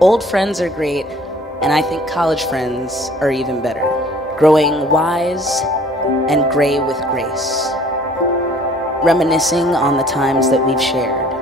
Old friends are great, and I think college friends are even better. Growing wise and gray with grace. Reminiscing on the times that we've shared.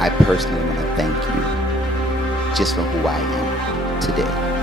I personally want to thank you just for who I am today.